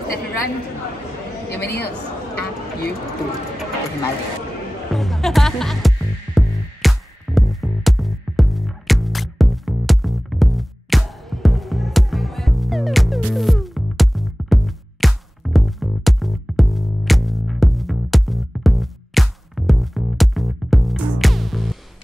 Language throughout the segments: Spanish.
Run. Bienvenidos a YouTube desde Madrid.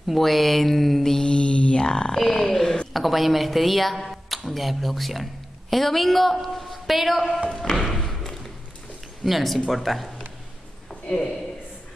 Buen día. Acompáñenme en este día, un día de producción. Es domingo, pero no nos importa.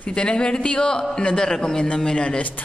Si tenés vértigo, no te recomiendo mirar esto.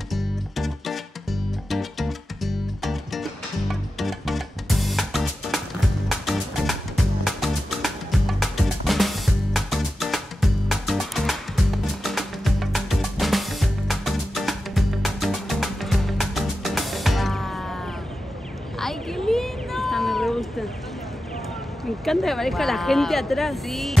Encanta que aparezca la Wow. gente atrás. Sí.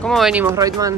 ¿Cómo venimos? La chocha.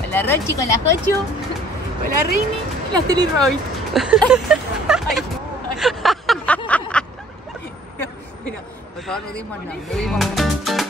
Con la Rochi, con la Jochu, con la Rini y la Steli Roy. Ay. Pero, por favor, nudismo no, nudismo no.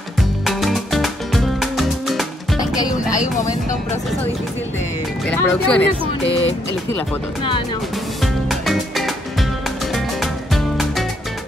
Que hay un, hay un momento, un proceso difícil de, de las Ah, producciones, que es elegir las fotos. No, no.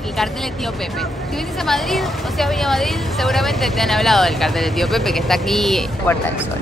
El cartel de Tío Pepe. Si venís a Madrid o si has venido a Madrid, seguramente te han hablado del cartel de Tío Pepe que está aquí, Puerta del Sol.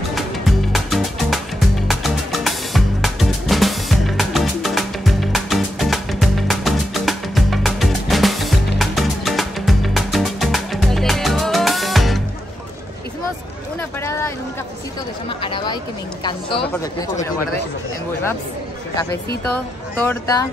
Hicimos una parada en un cafecito que se llama Arabay que me encantó. De hecho, me lo guardé en Google Maps. Cafecito, torta,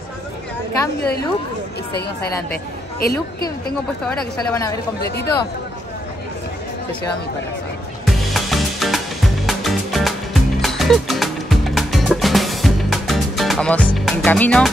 cambio de look y seguimos adelante. El look que tengo puesto ahora, que ya lo van a ver completito, se lleva a mi corazón. Vamos en camino.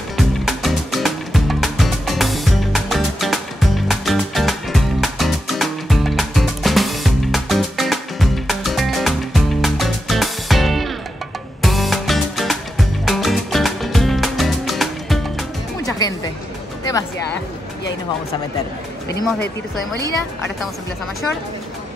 A meter. Venimos de Tirso de Molina, ahora estamos en Plaza Mayor.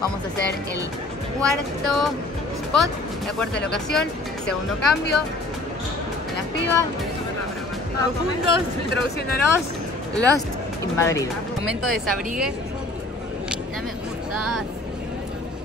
Vamos a hacer el cuarto spot, la cuarta locación, segundo cambio. En las pibas, todos juntos, introduciéndonos. Lost in Madrid. Momento de desabrigue. No me gustas.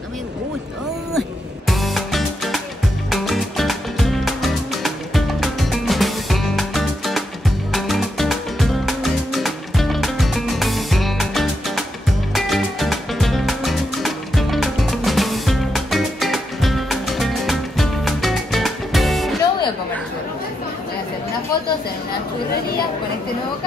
No me gusta.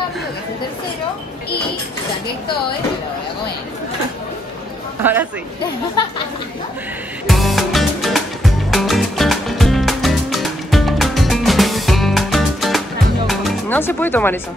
Nuevo cambio, que es el tercero. Y ya que estoy, me lo voy a comer. Ahora sí. No se puede tomar eso.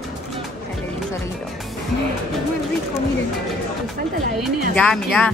Es muy rico, miren. Me falta la N. Ya, mirá.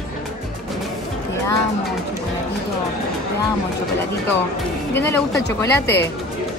Te amo, chocolatito. Te amo, chocolatito. ¿Que no le gusta el chocolate?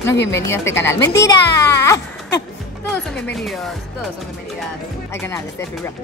No es bienvenido a este canal. ¡Mentira! Todos son bienvenidos, todos son bienvenidas al canal de Steffi Rock.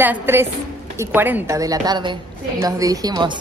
Las 3 y 40 de la tarde, nos dirigimos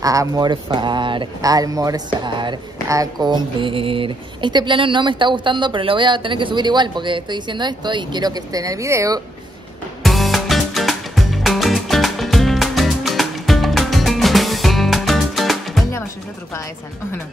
a morfar, a almorzar, a comer. Este plano no me está gustando, pero lo voy a tener que subir igual porque estoy diciendo esto y quiero que esté en el video. ¿Cuál es la mayonesa trupada esa? No, no.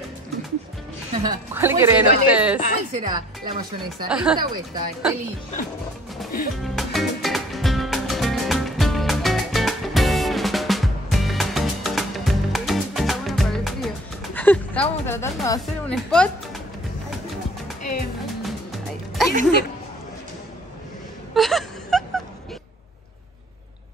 ¿Cuál quieren será? ustedes? ¿Cuál será la mayonesa? ¿Esta o esta? Kelly. Estábamos tratando de hacer un spot. Eh, Ay.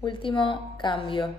Último cambio.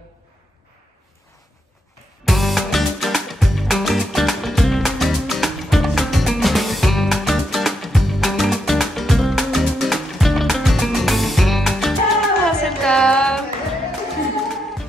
Acerca.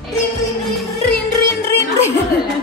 Rin, rin, rin, rin, rin, rin,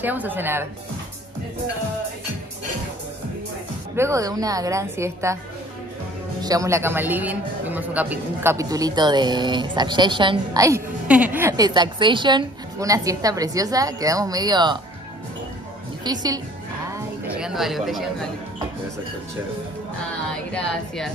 Llegamos a cenar. Luego de una gran siesta, llevamos la cama al living, vimos un, capi- un capitulito de Succession. ¡Ay! de Succession. Fue una siesta preciosa, quedamos medio difícil. Ay, está llegando algo, está llegando algo. Gracias. Ay, gracias.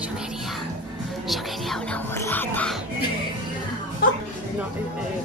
Yo quería, yo quería una burrata. No, eh,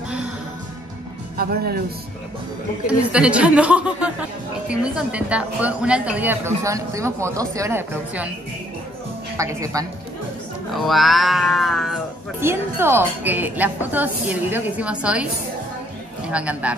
Apaga la luz. Nos están echando. Estoy muy contenta. Fue un alto día de producción. Tuvimos como 12 horas de producción. Para que sepan. ¡Wow! Siento que las fotos y el video que hicimos hoy les va a encantar.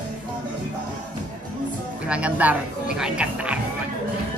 Les va a encantar. Les va a encantar.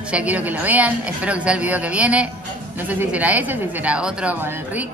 Ya quiero que lo vean. Espero que sea el video que viene. No sé si será ese, si será otro con el Rick.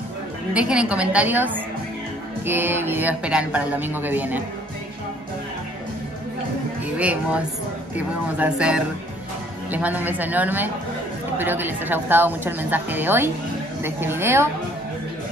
Dejen en comentarios qué video esperan para el domingo que viene y vemos qué podemos hacer. Les mando un beso enorme. Espero que les haya gustado mucho el mensaje de hoy, de este video.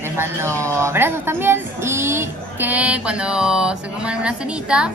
Les mando abrazos también y que cuando se coman una cenita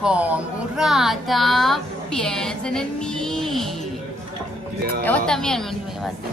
con burrata, piensen en mí. También, me llamaste.